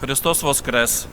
Христос Воскрес!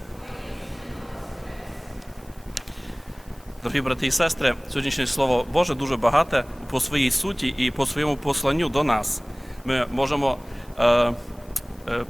Дорогі брати і сестри, сьогоднішнє слово Боже дуже багате по своїй суті і по своєму посланню до нас. Ми можемо е, е,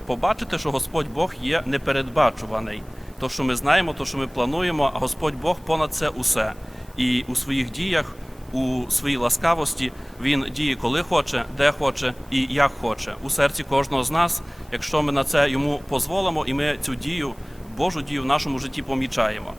побачити, що Господь Бог є непередбачуваний. То, що ми знаємо, то, що ми плануємо, а Господь Бог понад це усе. І у своїх діях, у своїй ласкавості Він діє, коли хоче, де хоче і як хоче. У серці кожного з нас, якщо ми на це йому дозволимо, і ми цю дію, Божу дію в нашому житті помічаємо.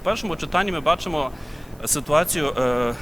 У першому читанні ми бачимо ситуацію е, е,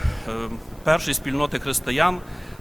першої спільноти християн,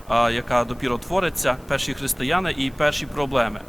яка допіро твориться, перші християни і перші проблеми.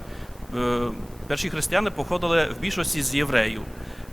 Е, Перші християни походили в більшості з євреїв.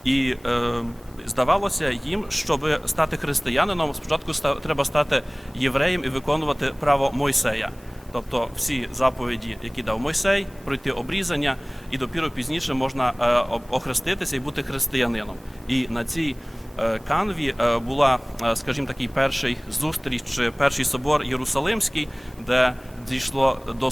І е, здавалося їм, щоб стати християнином, спочатку треба стати євреєм і виконувати право Мойсея. Тобто всі заповіді, які дав Мойсей, пройти обрізання, і допіру пізніше можна е, охреститися і бути християнином. І на цій е, канві е, була, е, скажімо, такий перший зустріч, чи перший собор Єрусалимський, де дійшло до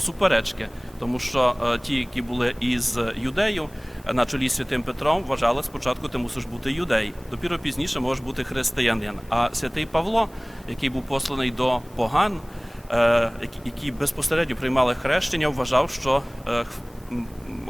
суперечки, тому що е, ті, які були із юдею, е, на чолі святим Петром, вважали спочатку, ти мусиш бути юдей. Допіру пізніше можеш бути християнин. А святий Павло, який був посланий до поган, е, які- безпосередньо приймали хрещення, вважав, що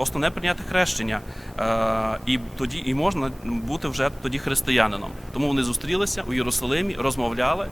основне прийняти хрещення, е, і тоді і можна бути вже тоді християнином. Тому вони зустрілися у Єрусалимі, розмовляли.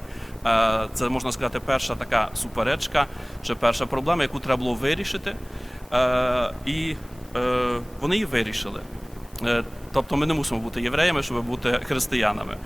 Е, Це можна сказати, перша така суперечка чи перша проблема, яку треба було вирішити. Е, І вони її вирішили. Тобто ми не мусимо бути євреями, щоб бути християнами.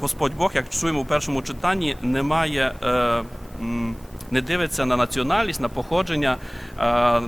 Господь Бог, як чуємо у першому читанні, не має. Не дивиться на національність, на походження,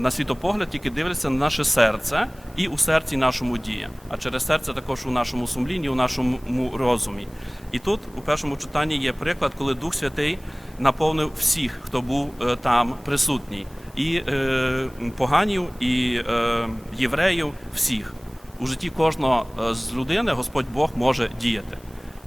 на світопогляд, тільки дивиться на наше серце і у серці нашому діє. А через серце також у нашому сумлінні, у нашому розумі. І тут у першому читанні є приклад, коли Дух Святий наповнив всіх, хто був е, там присутній, і е, поганів, і е, євреїв, всіх у житті кожного е, з людини Господь Бог може діяти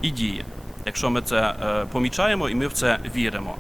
і діє, якщо ми це е, помічаємо і ми в це віримо.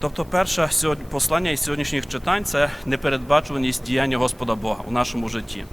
Тобто, перше сьогодні послання із сьогоднішніх читань це непередбачуваність діяння Господа Бога у нашому житті.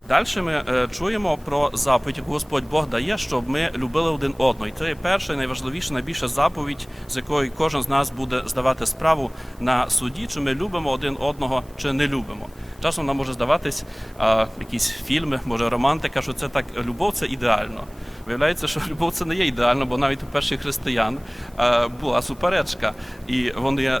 Далі ми е, чуємо про заповідь, яку Господь Бог дає, щоб ми любили один одного. І це є перша, найважливіша, найбільша заповідь, з якою кожен з нас буде здавати справу на суді, чи ми любимо один одного, чи не любимо. Часом нам може здаватись а, якісь фільми, може романтика, що це так любов це ідеально. Виявляється, що любов це не є ідеально, бо навіть у перших християн е, була суперечка, і вони е,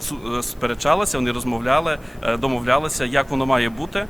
су- сперечалися, вони розмовляли, е, домовлялися, як воно має бути.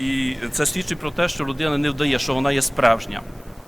І це свідчить про те, що людина не вдає, що вона є справжня.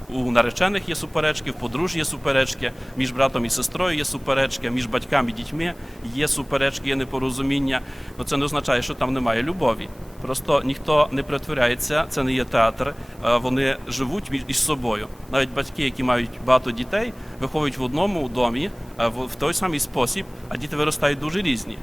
У наречених є суперечки, в подружжі є суперечки, між братом і сестрою є суперечки, між батьками і дітьми є суперечки, є непорозуміння. Ну це не означає, що там немає любові. Просто ніхто не притворяється, це не є театр. Вони живуть між собою. Навіть батьки, які мають багато дітей, виховують в одному домі в в той самий спосіб, а діти виростають дуже різні.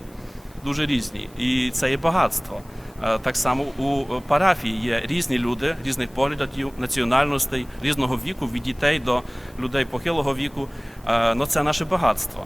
Дуже різні. І це є багатство. Е, Так само у е, парафії є різні люди, різних поглядів, національностей, різного віку, від дітей до людей похилого віку. Е, Ну це наше багатство.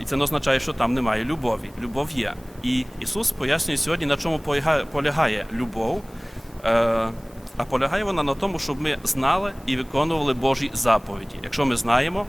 І це не означає, що там немає любові. Любов є. І Ісус пояснює сьогодні, на чому полягає- любов. А полягає вона на тому, щоб ми знали і виконували Божі заповіді. Якщо ми знаємо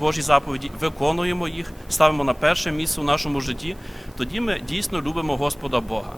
Божі заповіді, виконуємо їх, ставимо на перше місце в нашому житті, тоді ми дійсно любимо Господа Бога.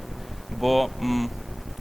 Бо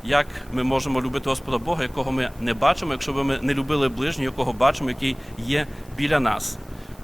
як ми можемо любити Господа Бога, якого ми не бачимо, якщо б ми не любили ближнього, якого бачимо, який є біля нас.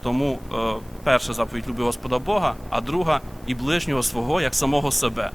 Тому е, перша заповідь люби Господа Бога, а друга і ближнього свого як самого себе.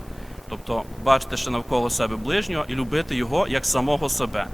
Тобто бачити ще навколо себе ближнього і любити його як самого себе.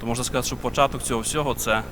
То можна сказати, що початок цього всього це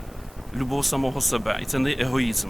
любов самого себе. І це не егоїзм,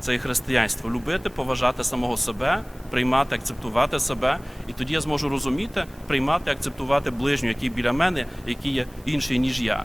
це і християнство. Любити, поважати самого себе, приймати, акцептувати себе. І тоді я зможу розуміти, приймати, акцептувати ближнього, який біля мене, який є інший, ніж я.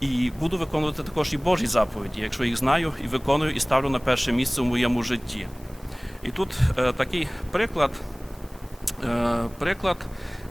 І буду виконувати також і Божі заповіді, якщо їх знаю і виконую, і ставлю на перше місце в моєму житті. І тут е, такий приклад, е, приклад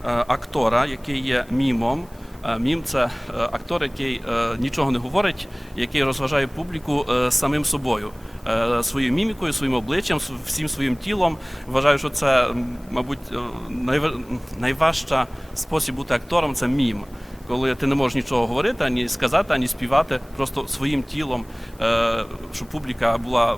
е, актора, який є мімом. Е, Мім це е, актор, який е, нічого не говорить, який розважає публіку самим собою. Е, своєю мімікою, своїм обличчям, всім своїм тілом. Вважаю, що це, мабуть, е, найва- найважча спосіб бути актором це мім. Коли ти не можеш нічого говорити, ані сказати, ані співати, просто своїм тілом, е, щоб публіка була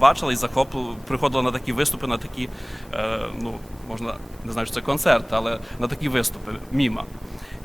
бачила і захоплювала, приходила на такі виступи, на такі, ну можна не знаю, що це концерт, але на такі виступи міма.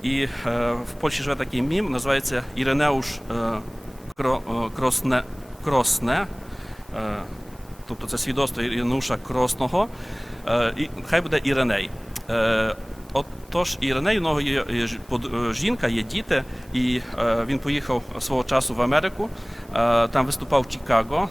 І в Польщі живе такий мім, називається Іренеуш Кросне, Кросне. Е, тобто це свідоцтво Іринуша Кросного. Е, і хай буде Іреней. Е, Отож, Іреней, у нього є жінка, є діти, і він поїхав свого часу в Америку. Там виступав в Чикаго.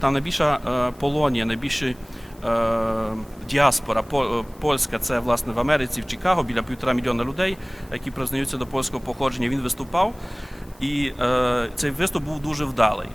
Там найбільша Полонія, найбільший е, діаспора польська. Це власне в Америці, в Чикаго, біля півтора мільйона людей, які признаються до польського походження. Він виступав, і е, цей виступ був дуже вдалий.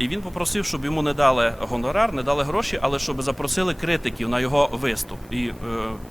І він попросив, щоб йому не дали гонорар, не дали гроші, але щоб запросили критиків на його виступ. І е,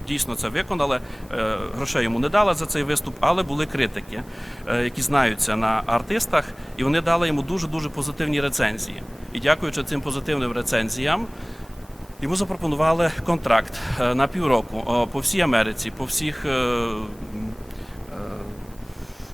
дійсно це виконали. Е, грошей йому не дали за цей виступ, але були критики, е, які знаються на артистах, і вони дали йому дуже дуже позитивні рецензії. І дякуючи цим позитивним рецензіям, Йому запропонували контракт е, на півроку по всій Америці, по всіх е,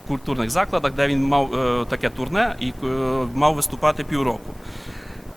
культурних закладах, де він мав е, таке турне і е, мав виступати півроку.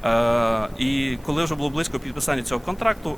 Е, І коли вже було близько підписання цього контракту,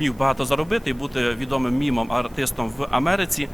міг багато заробити і бути відомим мімом артистом в Америці,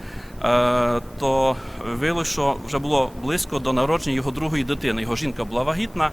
то виявилося, що вже було близько до народження його другої дитини. Його жінка була вагітна,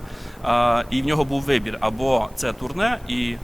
і в нього був вибір або це турне і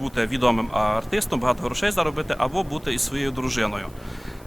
бути відомим артистом, багато грошей заробити, або бути із своєю дружиною,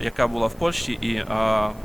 яка була в Польщі і е,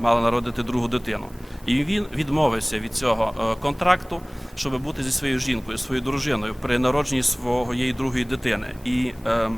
мала народити другу дитину. І він відмовився від цього е, контракту, щоб бути зі своєю жінкою, своєю дружиною при народженні своєї другої дитини. І е,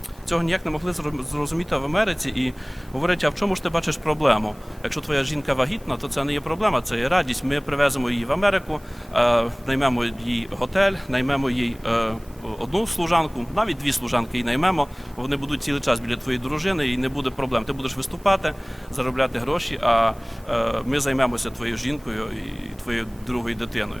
цього ніяк не могли зрозуміти в Америці і говорять, а в чому ж ти бачиш проблему? Якщо твоя жінка вагітна, то це не є проблема, це є радість. Ми привеземо її в Америку, е, наймемо їй готель, наймемо їй е, одну служанку, навіть дві служанки і наймемо. Вони будуть цілий час біля твоєї дружини і не буде проблем. Ти будеш виступати, заробляти гроші, а е, ми займемося твоєю жінкою і твоєю другою дитиною.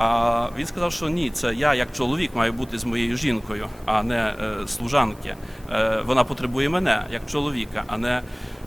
А він сказав, що ні, це я як чоловік маю бути з моєю жінкою, а не е, служанки. Е, вона потребує мене як чоловіка, а не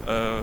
е,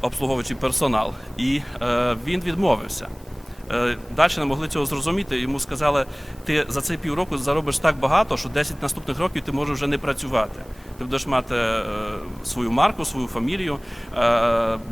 обслуговуючий персонал. І він відмовився. Далі не могли цього зрозуміти. Йому сказали, ти за цей півроку заробиш так багато, що 10 наступних років ти можеш вже не працювати. Ти будеш мати свою марку, свою фамілію,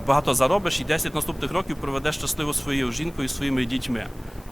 багато заробиш і 10 наступних років проведеш щасливо своєю жінкою і своїми дітьми.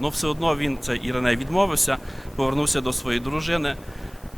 Ну все одно він це Іриней відмовився, повернувся до своєї дружини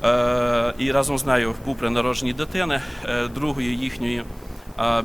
е, і разом з нею був при народженні дитини, е, другої їхньої.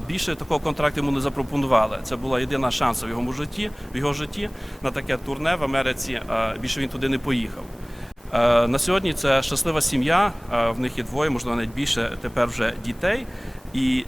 Більше такого контракту йому не запропонували. Це була єдина шанс в його житті, в його житті на таке турне в Америці. Більше він туди не поїхав. Е, На сьогодні це щаслива сім'я. В них є двоє, можливо, навіть більше тепер вже дітей. І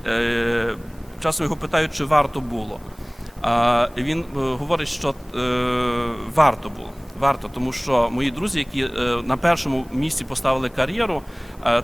часом його питають, чи варто було. Він е, говорить, що е, варто було. Варто, тому що мої друзі, які е, на першому місці поставили кар'єру,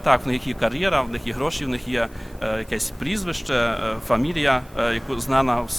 так, в них є кар'єра, в них є гроші, в них є якесь прізвище, фамілія, яку знана в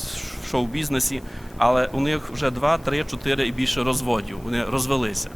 шоу-бізнесі, але у них вже два, три, чотири і більше розводів. Вони розвелися.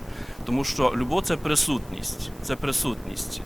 Тому що любов це присутність, це присутність.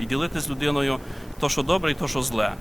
І ділити з людиною то, що добре, і то, що зле.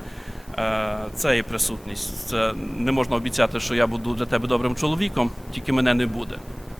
Е, Це є присутність. Це не можна обіцяти, що я буду для тебе добрим чоловіком, тільки мене не буде.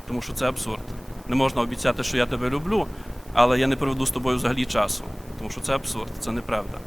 Тому що це абсурд. Не можна обіцяти, що я тебе люблю, але я не проведу з тобою взагалі часу. Тому що це абсурд, це неправда.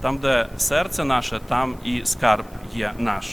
Там, де серце наше, там і скарб є наш.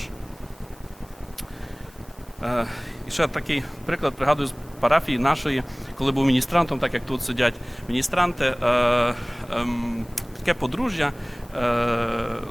Е, І ще такий приклад пригадую з парафії нашої, коли був міністрантом, так як тут сидять міністранти. Е, ем, таке подружжя е,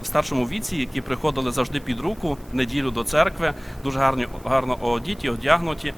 в старшому віці, які приходили завжди під руку в неділю до церкви, дуже гарні, гарно одіті, одягнуті.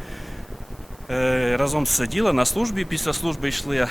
Е, разом сиділи на службі. Після служби йшли е,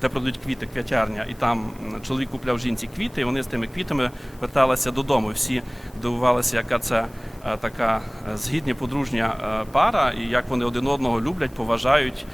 де продають квіти, квятярня, і там чоловік купляв жінці квіти, і вони з тими квітами верталися додому. Всі дивувалися, яка це е, така е, згідня подружня е, пара, і як вони один одного люблять, поважають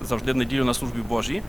завжди в неділю на службі Божій.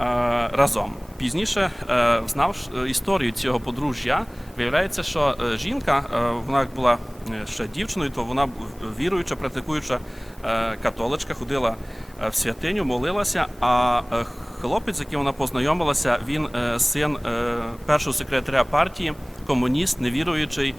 Е, Разом пізніше, е, знав е, історію цього подружжя, виявляється, що жінка вона була ще дівчиною, то вона віруюча, практикуюча католичка, ходила в святиню, молилася. А хлопець, з яким вона познайомилася, він син першого секретаря партії, комуніст, невіруючий,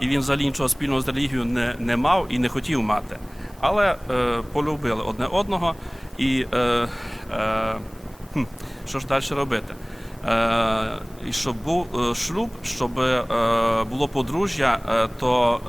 і він взагалі нічого спільного з релігією не, не мав і не хотів мати. Але полюбили одне одного і. Е, що ж далі робити? Е, і щоб був е, шлюб, щоб е, було подружжя, то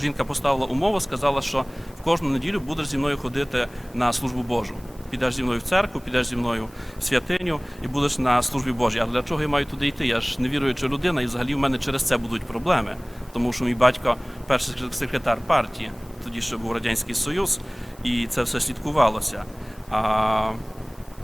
жінка поставила умову, сказала, що в кожну неділю будеш зі мною ходити на службу Божу. Підеш зі мною в церкву, підеш зі мною в святиню і будеш на службі Божій. А для чого я маю туди йти? Я ж не віруюча людина, і взагалі в мене через це будуть проблеми. Тому що мій батько перший секретар партії, тоді ще був Радянський Союз, і це все слідкувалося.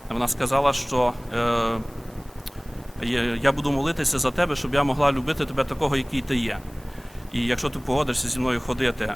Вона сказала, що е, я- буду молитися за тебе, щоб я могла любити тебе такого, який ти є. І якщо ти погодишся зі мною ходити е,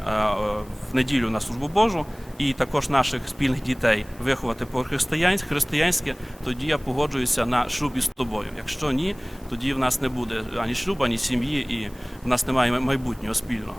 в неділю на службу Божу, і також наших спільних дітей виховати по християнськи, тоді я погоджуюся на шлюб із тобою. Якщо ні, тоді в нас не буде ані шлюбу, ані сім'ї, і в нас немає майбутнього спільного.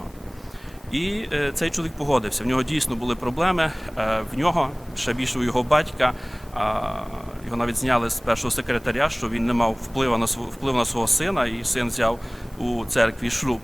І е, цей чоловік погодився. В нього дійсно були проблеми. Е, в нього ще більше у його батька. Його навіть зняли з першого секретаря, що він не мав впливу на вплив на свого сина, і син взяв у церкві шлюб.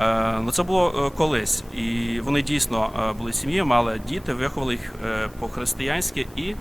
Е, ну це було колись, і вони дійсно були сім'єю, мали діти, виховали їх по-християнськи і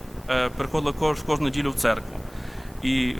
приходили кож- кожну неділю в церкву. І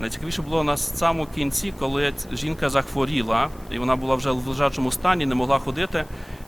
найцікавіше було на самому кінці, коли жінка захворіла, і вона була вже в лежачому стані, не могла ходити.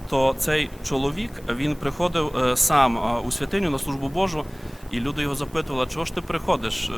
То цей чоловік він приходив е, сам у святиню на службу Божу, і люди його запитували, чого ж ти приходиш? Е,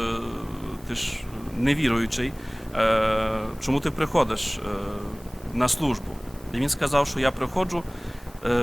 Ти ж невіруючий, Е, чому ти приходиш на службу? І він сказав, що я приходжу,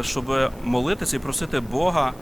щоб молитися і просити Бога,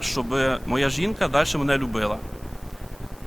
щоб моя жінка далі мене любила.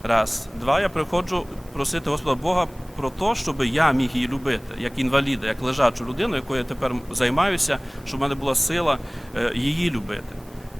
Раз. Два, я приходжу просити Господа Бога про те, щоб я міг її любити, як інваліда, як лежачу людину, якою я тепер займаюся, щоб в мене була сила е, її любити.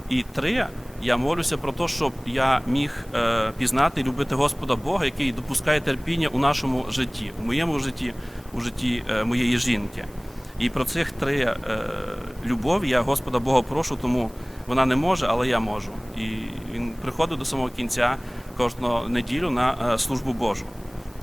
І три, я молюся про те, щоб я міг е, пізнати і любити Господа Бога, який допускає терпіння у нашому житті, у моєму житті, у житті е, моєї жінки. І про цих три любові я Господа Бога прошу, тому вона не може, але я можу. І він приходить до самого кінця кожну неділю на е, службу Божу.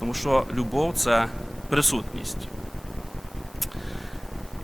Тому що любов це присутність.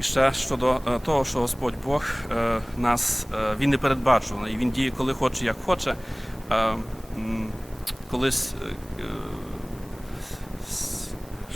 І ще щодо е, того, що Господь Бог е, нас він не передбачуваний, він діє коли хоче, як хоче. Колись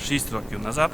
шість років назад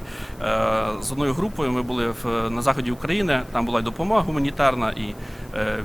з одною групою ми були на заході України. Там була і допомога гуманітарна, і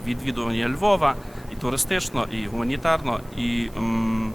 відвідування Львова, туристично, і гуманітарно. І м,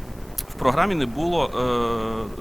в програмі не було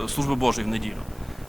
е, служби Божої в неділю.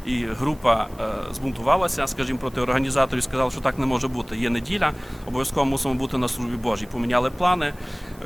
І група е, збунтувалася, скажімо, проти організаторів, сказали, що так не може бути. Є неділя, обов'язково мусимо бути на службі Божій. Поміняли плани,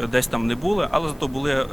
е, десь там не були, але зато були е,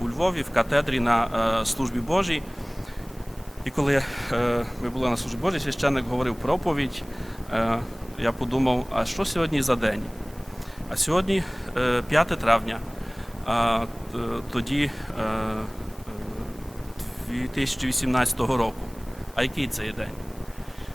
у Львові в катедрі на е, службі Божій. І коли е, ми були на службі Божій, священник говорив проповідь, е, я подумав, а що сьогодні за день? А сьогодні е, 5 травня. А е, тоді е, е, 2018 року. А який це є день?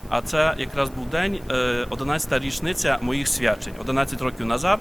А це якраз був день, е, 11-та річниця моїх свячень. 11 років назад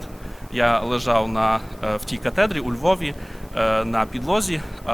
я лежав на, е, в тій катедрі у Львові е, на підлозі, е,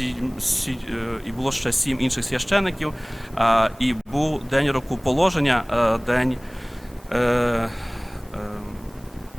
е, і було ще сім інших священиків. е, І був день рукоположення, е, день.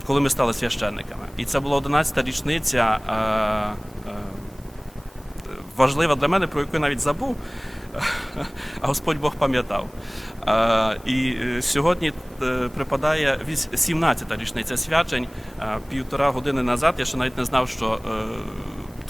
Коли ми стали священниками. І це була 11-та річниця е, е, важлива для мене, про яку я навіть забув, а Господь Бог пам'ятав. Е, І е, сьогодні е, припадає вісь- 17-та річниця свячень. Е, Півтора години назад я ще навіть не знав, що е,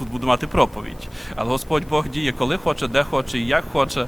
тут буду мати проповідь. Але Господь Бог діє, коли хоче, де хоче і як хоче.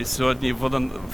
І сьогодні в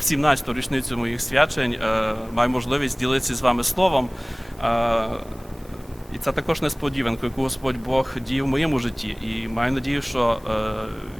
17-ту річницю моїх свячень е, маю можливість ділитися з вами словом. І це також несподіванка, яку Господь Бог діє в моєму житті. І маю надію, що е,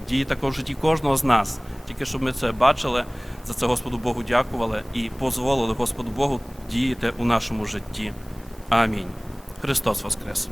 діє також в житті кожного з нас. Тільки щоб ми це бачили, за це Господу Богу дякували і дозволили Господу Богу діяти у нашому житті. Амінь. Христос Воскрес!